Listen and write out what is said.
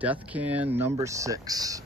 Death can number six.